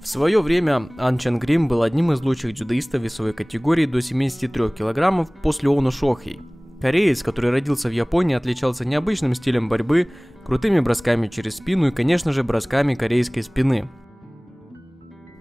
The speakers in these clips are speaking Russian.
В свое время Ан Чан Грим был одним из лучших дзюдоистов весовой категории до 73 килограммов после Ону Шохи. Кореец, который родился в Японии, отличался необычным стилем борьбы, крутыми бросками через спину и, конечно же, бросками корейской спины.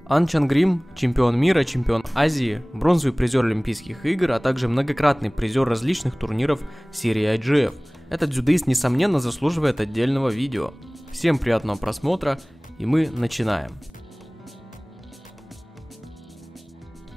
Ан Чан Грим – чемпион мира, чемпион Азии, бронзовый призер Олимпийских игр, а также многократный призер различных турниров серии IGF. Этот дзюдоист, несомненно, заслуживает отдельного видео. Всем приятного просмотра, и мы начинаем.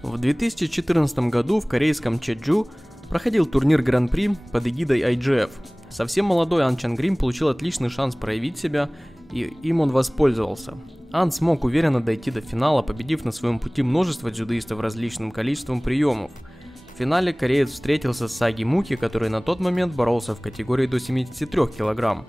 В 2014 году в корейском Чеджу проходил турнир Гран-при под эгидой IGF. Совсем молодой Ан Чан Грим получил отличный шанс проявить себя, и им он воспользовался. Ан смог уверенно дойти до финала, победив на своем пути множество дзюдоистов различным количеством приемов. В финале кореец встретился с Саги Муки, который на тот момент боролся в категории до 73 кг.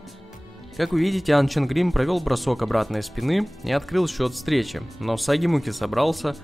Как вы видите, Ан Чан Грим провел бросок обратной спины и открыл счет встречи, но Саги Муки собрался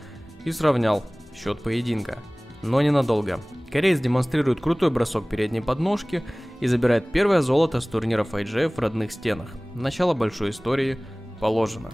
и сравнял счет поединка. Но ненадолго. Кореец демонстрирует крутой бросок передней подножки и забирает первое золото с турниров IGF в родных стенах. Начало большой истории положено.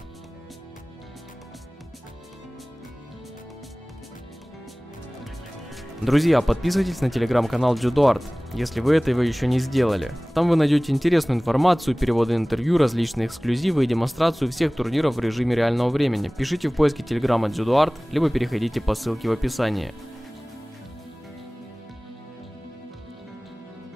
Друзья, подписывайтесь на телеграм-канал Judoart, если вы этого еще не сделали. Там вы найдете интересную информацию, переводы интервью, различные эксклюзивы и демонстрацию всех турниров в режиме реального времени. Пишите в поиске телеграма Judoart, либо переходите по ссылке в описании.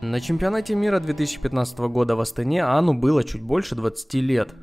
На чемпионате мира 2015 года в Астане Ану было чуть больше 20 лет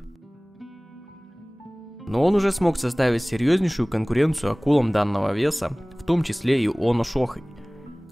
но он уже смог составить серьезнейшую конкуренцию акулам данного веса, в том числе и Оно Шохой.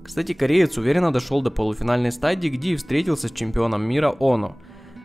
Кстати, кореец уверенно дошел до полуфинальной стадии, где и встретился с чемпионом мира Оно.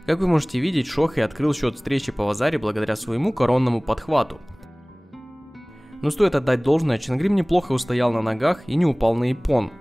Как вы можете видеть, Шохи открыл счет встречи по Вазаре благодаря своему коронному подхвату. Но стоит отдать должное, Ченгрим неплохо устоял на ногах и не упал на Япон –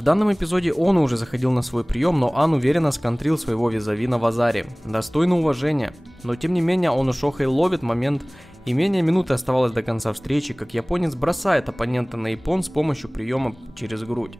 В данном эпизоде он уже заходил на свой прием, но Ан уверенно сконтрил своего визави на Вазаре. Достойно уважения. Но тем не менее он у Шохай ловит момент, и менее минуты оставалось до конца встречи, как японец бросает оппонента на япон с помощью приема через грудь.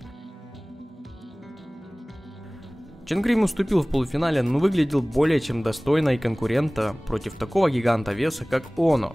Ченгрим уступил в полуфинале, но выглядел более чем достойно и конкурента против такого гиганта веса, как Оно.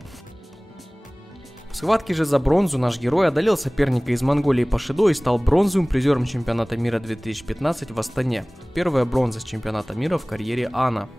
В схватке же за бронзу наш герой одолел соперника из Монголии по шидо и стал бронзовым призером чемпионата мира 2015 в Астане. Первая бронза с чемпионата мира в карьере Ана.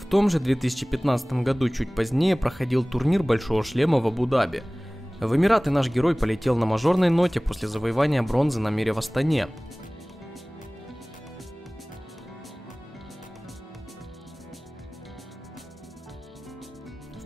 В том же 2015 году чуть позднее проходил турнир Большого Шлема в Абу-Даби. В Эмираты наш герой полетел на мажорной ноте после завоевания бронзы на мире в Астане.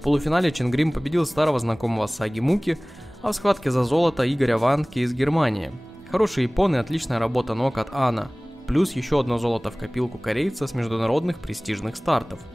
Полуфинале Ченгрим победил старого знакомого Саги Муки, а в схватке за золото Игоря Ванки из Германии. Хорошие японы и отличная работа ног от Ана. Плюс еще одно золото в копилку корейца с международных престижных стартов –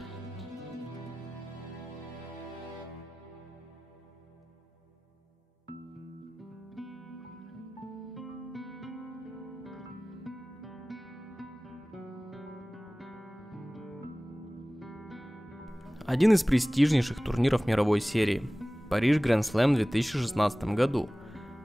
Один из престижнейших турниров мировой серии – Париж Гранд Слэм в 2016 году.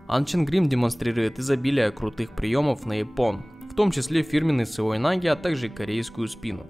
Анчен Грим демонстрирует изобилие крутых приемов на япон, в том числе фирменный сывой наги, а также корейскую спину.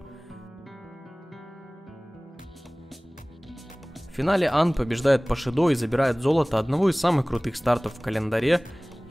В финале Ан побеждает Пашидо и забирает золото одного из самых крутых стартов в календаре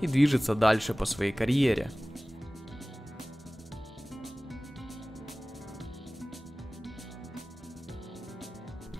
и движется дальше по своей карьере –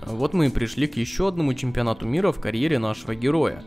Вот мы и пришли к еще одному чемпионату мира в карьере нашего героя.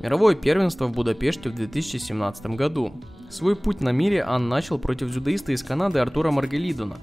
Мировое первенство в Будапеште в 2017 году. Свой путь на мире Ан начал против дзюдоиста из Канады Артура Маргалидона.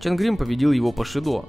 Чангрим победил его по шидо.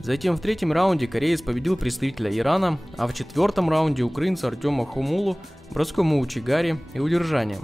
Затем в третьем раунде кореец победил представителя Ирана, а в четвертом раунде украинца Артема Хумулу броском Учигари и удержанием.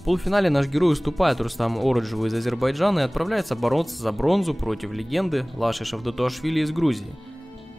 В полуфинале наш герой уступает Рустаму Ороджеву из Азербайджана и отправляется бороться за бронзу против легенды Лаши Шавдатуашвили из Грузии –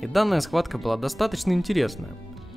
и данная схватка была достаточно интересная.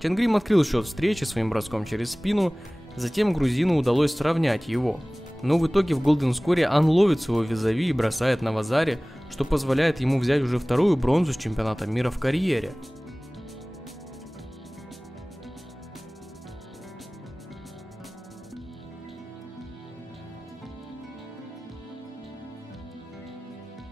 Ченгрим открыл счет встречи своим броском через спину, затем грузину удалось сравнять его. Но в итоге в Голден Скоре Ан ловит своего визави и бросает на Вазаре, что позволяет ему взять уже вторую бронзу с чемпионата мира в карьере.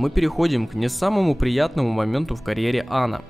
Мы переходим к не самому приятному моменту в карьере Ана.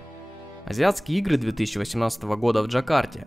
Азиатские игры 2018 года в Джакарте.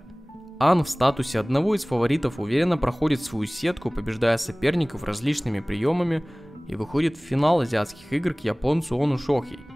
Ан в статусе одного из фаворитов уверенно проходит свою сетку, побеждая соперников различными приемами и выходит в финал азиатских игр к японцу Ону Шохей –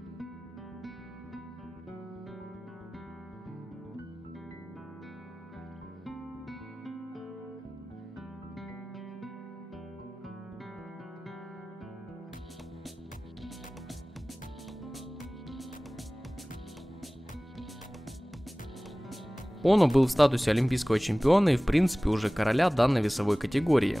Оно был в статусе олимпийского чемпиона и в принципе уже короля данной весовой категории.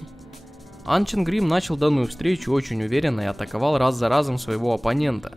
Анчен Грим начал данную встречу очень уверенно и атаковал раз за разом своего оппонента.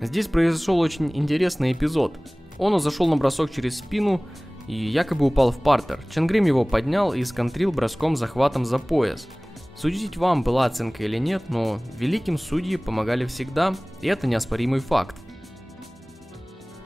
Здесь произошел очень интересный эпизод. Оно зашел на бросок через спину и якобы упал в партер. Ченгрим его поднял и сконтрил броском захватом за пояс – Судить вам, была оценка или нет, но великим судьи помогали всегда, и это неоспоримый факт.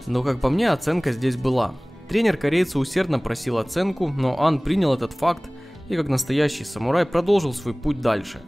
Но как по мне, оценка здесь была. Тренер корейца усердно просил оценку, но Ан принял этот факт и как настоящий самурай продолжил свой путь дальше.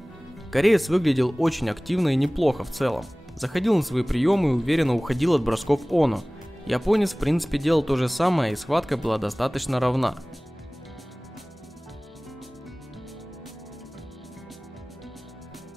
Кореец выглядел очень активно и неплохо в целом. Заходил на свои приемы и уверенно уходил от бросков Оно. Японец в принципе делал то же самое и схватка была достаточно равна.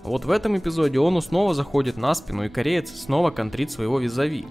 Вот в этом эпизоде он снова заходит на спину и кореец снова контрит своего визави.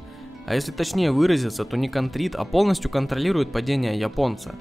А если точнее выразиться, то не контрит, а полностью контролирует падение японца.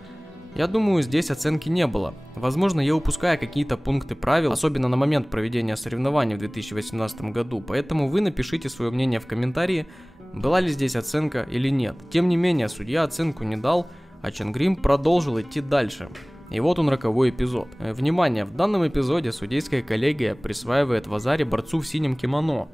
Я думаю, здесь оценки не было. Возможно, я упускаю какие-то пункты правил, особенно на момент проведения соревнований в 2018 году, поэтому вы напишите свое мнение в комментарии, была ли здесь оценка или нет. Тем не менее, судья оценку не дал, а Чангрим продолжил идти дальше. И вот он роковой эпизод. Э, внимание, в данном эпизоде судейская коллегия присваивает Вазаре борцу в синем кимоно.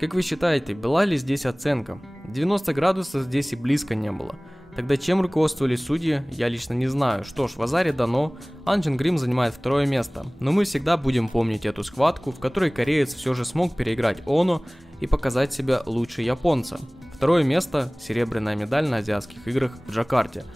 Как вы считаете, была ли здесь оценка? 90 градусов здесь и близко не было. Тогда чем руководствовали судьи, я лично не знаю. Что ж, в Азаре дано, Анджин Грим занимает второе место. Но мы всегда будем помнить эту схватку, в которой кореец все же смог переиграть Оно и показать себя лучше японца. Второе место – серебряная медаль на азиатских играх в Джакарте –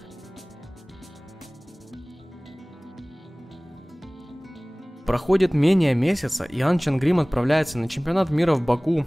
Проходит менее месяца, и Ан Чангрим отправляется на чемпионат мира в Баку.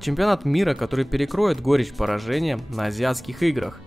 Чемпионат мира, который перекроет горечь поражения на азиатских играх.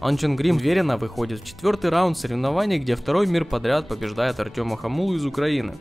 Ан Чангрим уверенно выходит в четвертый раунд соревнований, где второй мир подряд побеждает Артема Хамулу из Украины.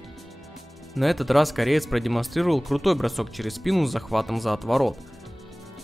На этот раз кореец продемонстрировал крутой бросок через спину с захватом за отворот.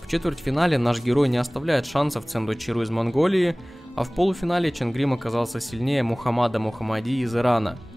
В четвертьфинале наш герой не оставляет шансов Цендо Чиру из Монголии, а в полуфинале Чангрим оказался сильнее Мухаммада Мухаммади из Ирана –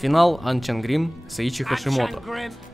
Финал Анчангрим Саичи Хашимото.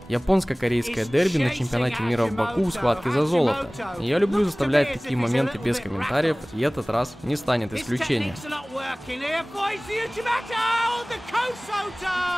Японско-корейское дерби на чемпионате мира в Баку в схватке за золото. Я люблю заставлять такие моменты без комментариев, и этот раз не станет исключением.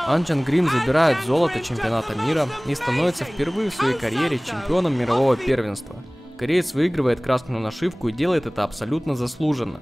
Анчан Грим забирает золото чемпионата мира и становится впервые в своей карьере чемпионом мирового первенства. Кореец выигрывает красную нашивку и делает это абсолютно заслуженно.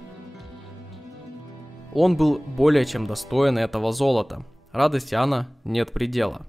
Он был более чем достоин этого золота. Радости Анна нет предела.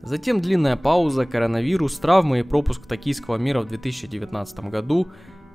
Затем длинная пауза, коронавирус, травмы и пропуск токийского мира в 2019 году.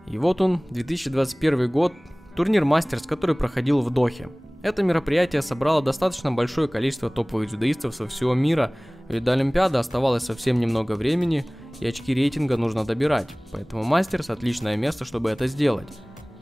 И вот он, 2021 год, турнир Мастерс, который проходил в Дохе. Это мероприятие собрало достаточно большое количество топовых дзюдоистов со всего мира, ведь до Олимпиады оставалось совсем немного времени, и очки рейтинга нужно добирать, поэтому Мастерс отличное место, чтобы это сделать.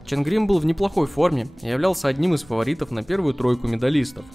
Ченгрим был в неплохой форме и являлся одним из фаворитов на первую тройку медалистов.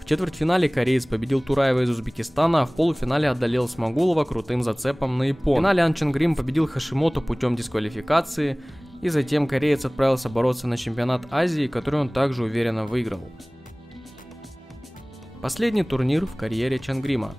В четвертьфинале кореец победил Тураева из Узбекистана, а в полуфинале одолел Смогулова крутым зацепом на Япон. В финале Ан Ченгрим победил Хашимото путем дисквалификации, и затем кореец отправился бороться на чемпионат Азии, который он также уверенно выиграл. Последний турнир в карьере Чангрима.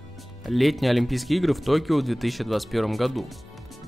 Летние Олимпийские игры в Токио в 2021 году.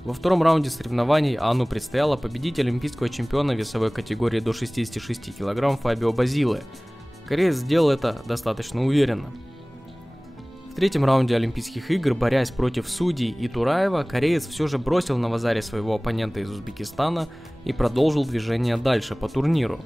Во втором раунде соревнований Анну предстояло победить олимпийского чемпиона весовой категории до 66 кг Фабио Базилы. Кореец сделал это достаточно уверенно. В третьем раунде Олимпийских игр, борясь против судей и Тураева, кореец все же бросил на Вазаре своего оппонента из Узбекистана и продолжил движение дальше по турниру.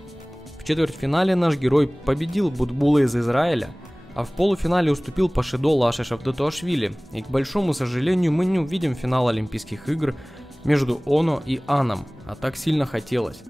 В четвертьфинале наш герой победил Будбула из Израиля, а в полуфинале уступил Пашидо Лашишев Датуашвили, и к большому сожалению мы не увидим финал Олимпийских игр между Оно и Аном, а так сильно хотелось.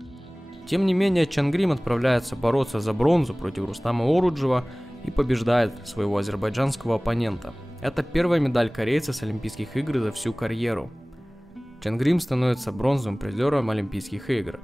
Тем не менее, Чангрим отправляется бороться за бронзу против Рустама Оруджева и побеждает своего азербайджанского оппонента. Это первая медаль корейца с Олимпийских игр за всю карьеру. Чангрим становится бронзовым призером Олимпийских игр.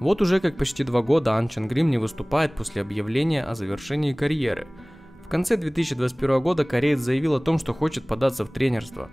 Вот уже как почти два года Ан Чангрим не выступает после объявления о завершении карьеры – в конце 2021 года кореец заявил о том, что хочет податься в тренерство.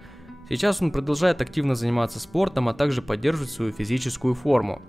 Сейчас он продолжает активно заниматься спортом, а также поддерживать свою физическую форму.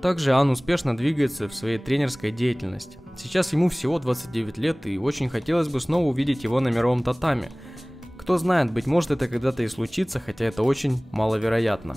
Также Ан успешно двигается в своей тренерской деятельности. Сейчас ему всего 29 лет и очень хотелось бы снова увидеть его на мировом татами. Кто знает, быть может это когда-то и случится, хотя это очень маловероятно.